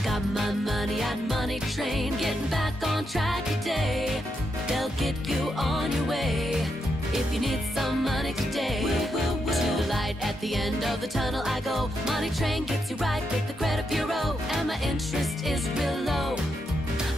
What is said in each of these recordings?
I got my money at Money Train, getting back on track today. They'll get you on your way if you need some money today. Woo, woo, woo. To the light at the end of the tunnel I go. Money Train gets you right with the credit bureau, and my interest is real low.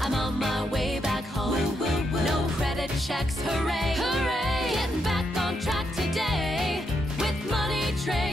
I'm on my way back home. No credit checks, hooray! Hooray! Getting back on track today with Money Train.